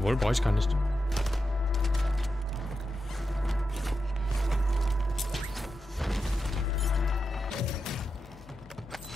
Obwohl, brauche ich gar nicht.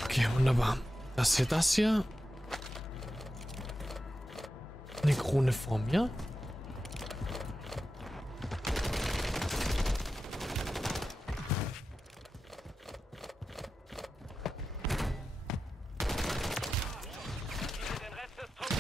Okay, wunderbar. Das hier, das hier. Eine Krone vor mir. den Rest des Trupps.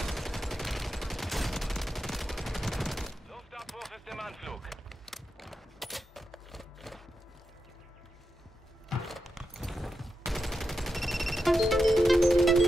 Luftabwurf ist im Anflug.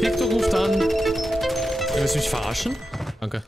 TikTok ruft an. Du willst mich verarschen? Danke.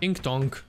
Ding Donk.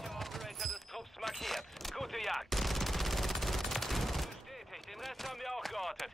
Der Operator des Trupps markiert. Gute Jagd. Bestätigt, den Rest haben wir auch geortet.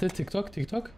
Warte, TikTok, TikTok.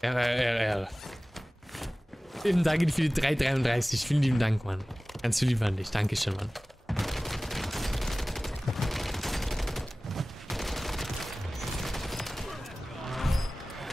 R, R, R. Vielen Dank für die 333. Vielen lieben Dank, Mann. Ganz viel lieb an dich. Dankeschön, Mann.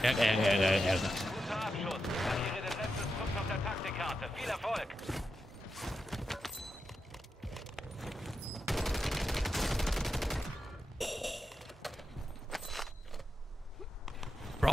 R, R, R, R, R. Guter Abschuss. Markiere den Rest des Trupps auf der Taktikkarte. Viel Erfolg.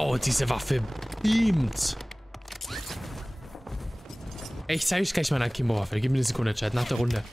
Wow, diese Waffe beamt. Ich zeige euch gleich meine Akimbo-Waffe. Gib mir eine Sekunde, Chat, nach der Runde.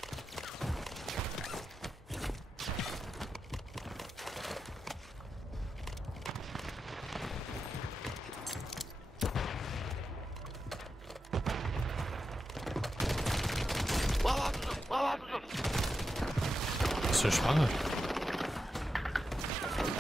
Ist er schwanger?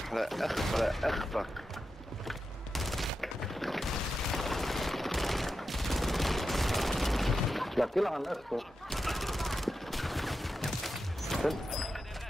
Ach, äh, ach, äh, ach, äh, ach. يطلع عن نفسه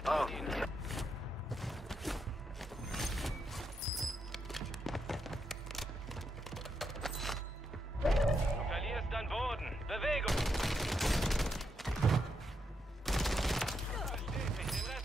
اه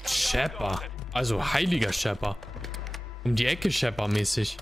Schepper. Also heiliger Schepper. Um die Ecke Schepper mäßig.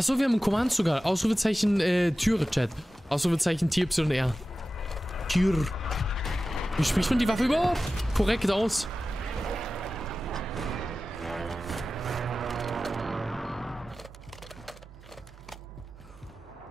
Achso, wir haben ein Command sogar. Ausrufezeichen äh, Türe, Chat. Ausrufezeichen TYR. Tür. Wie spricht man die Waffe überhaupt? Korrekt aus.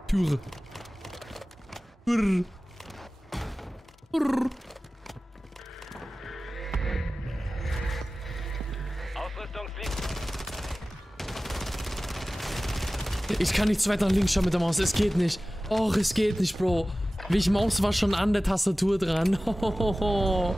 Türe. Türe. Ich kann nicht zu weit nach links schauen mit der Maus. Es geht nicht. Och, es geht nicht, Bro. Welche Maus war schon an der Tastatur dran? Hohoho.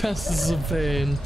Das ist so pain.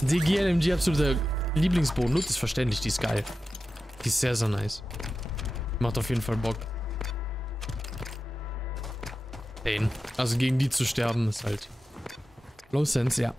Die GLMG absoluter Lieblingsboden. Nut ist verständlich, die ist geil. Die ist sehr, sehr nice. Macht auf jeden Fall Bock. Pain. Also gegen die zu sterben ist halt. Low Sense, ja.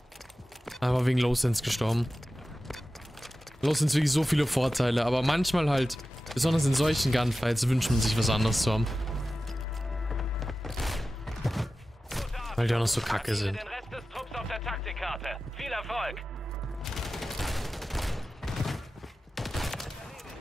Aber wegen Low Sense gestorben. Low Sense wirklich so viele Vorteile, aber manchmal halt, besonders in solchen Gunfights, wünscht man sich was anderes zu haben. Weil die auch noch so kacke sind.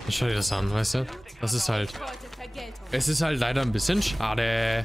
Ich schau dir das an, weißt du? Das ist halt. Es ist halt leider ein bisschen schade.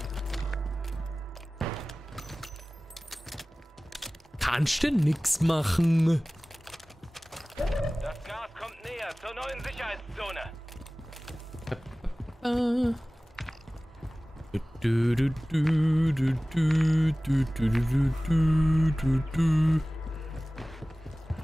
Kannst du nix machen? neuen Sicherheitszone.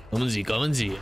Kommen Sie, kommen Sie.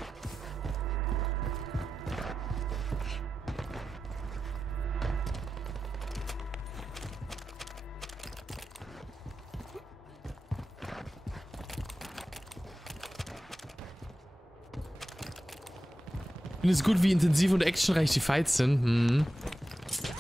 Ich finde es gut, wie intensiv und actionreich die Fights sind. Hm.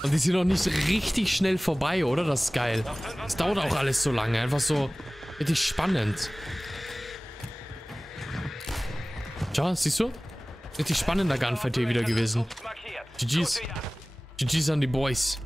Und die sind noch nicht richtig schnell vorbei, oder? Das ist geil. Es dauert auch alles so lange. Einfach so richtig spannend. Tja, siehst du? Richtig spannender Gunfight hier wieder gewesen. GG's. GG's an die Boys.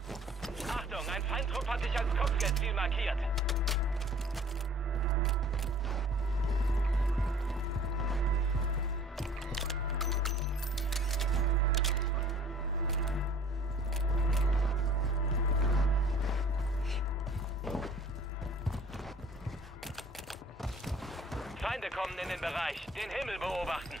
Feinde kommen in den Bereich. Den Himmel beobachten.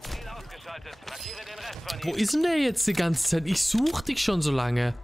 Ziel ausgeschaltet. Markiere den Rest von Wo ist denn der jetzt die ganze Zeit? Ich such dich schon so lange.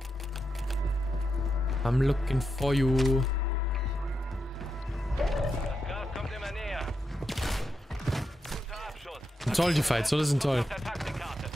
I'm looking for you. Toll, die Fights, oder? Sind toll. Auf der Taktikkarte.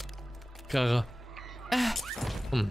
Kara. Hm.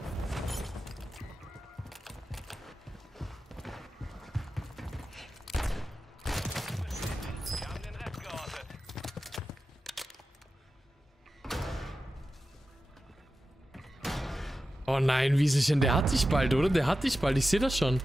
Oh nein, wie sich denn? Der hat dich bald, oder? Der hat dich bald. Ich sehe das schon.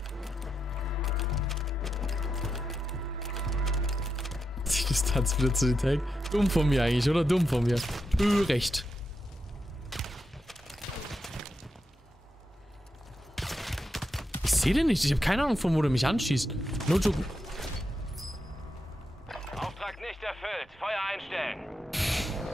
Die Distanz wieder zu den Tag. Dumm von mir eigentlich, oder? Dumm von mir. Äh, recht. Sehe den nicht. Ich habe keine Ahnung, von wo der mich anschießt. No joke. Auftrag nicht erfüllt. Feuer einstellen.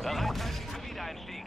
Bereithalten für Wiedereinstieg.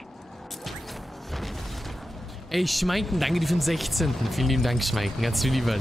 Ey, Schmeiken, danke dir für den 16. Vielen lieben Dank, Schmeiken. Ganz viel lieber.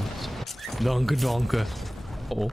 Danke, danke. Oh.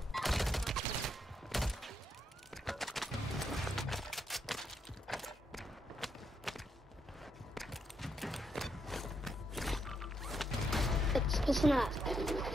Jetzt bist du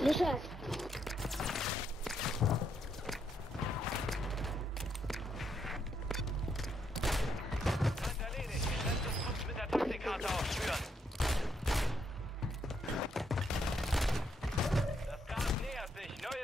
Neue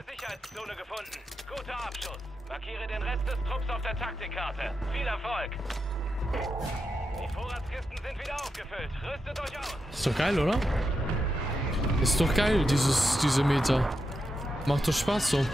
Sicherheitszone gefunden. Guter Abschuss. Markiere den Rest des Trupps auf der Taktikkarte. Viel Erfolg. Die Vorratskisten sind wieder aufgefüllt. Rüstet euch aus. Ist doch geil, oder? Ist doch geil, dieses, diese Meter. Macht doch Spaß so.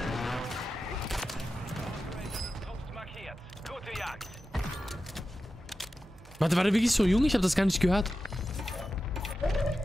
Warte, war der wirklich so jung? Ich habe das gar nicht gehört.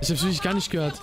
Ich habe wirklich gar nicht gehört.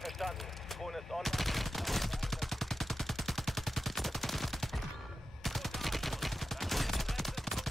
Verstanden. Drohne ist on.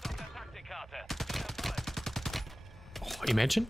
Auf der Taktikkarte. Viel Erfolg. Oh, imagine.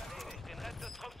Erledigt. Den Rest des Trupps mit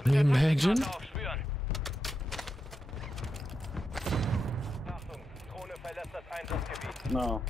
der Imagine. Taktikkarte aufspüren. Achtung, Drohne verlässt das Einsatzgebiet. No.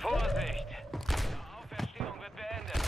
Vorsicht! Die Auferstehung wird beendet.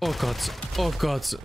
Oh Gott. Oh Gott.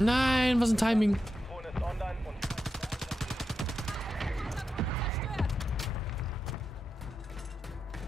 Nein, was ein Timing.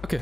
Okay.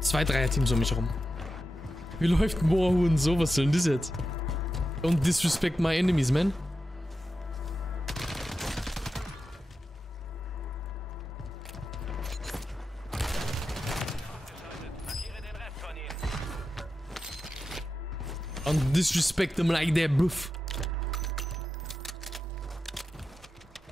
Zwei Dreier-Teams um mich herum. Wie läuft Moorhuhn so? Was soll denn das jetzt? Don't disrespect my enemies, man. Don't disrespect them like that, bruv.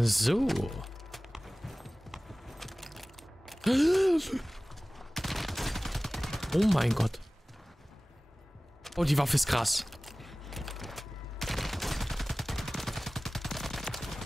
So. Oh mein Gott. Oh, die Waffe ist krass.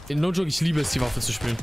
In No Joke, ich liebe es, die Waffe zu spielen.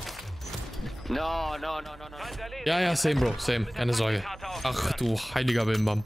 No, no, no, no, no. Ja, ja, same, Bro. Same. Keine Sorge. Ach, du heiliger Bimbam.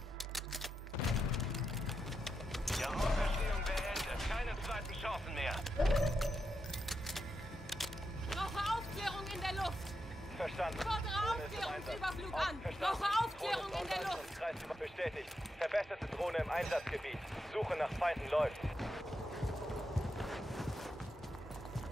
Bestätigt. Verbesserte Drohne im Einsatzgebiet. Suche nach Feinden läuft.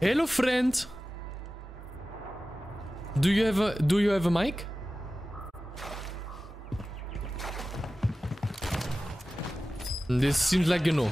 Hello, friend. Do you have a, do you have a mic? This seems like you know.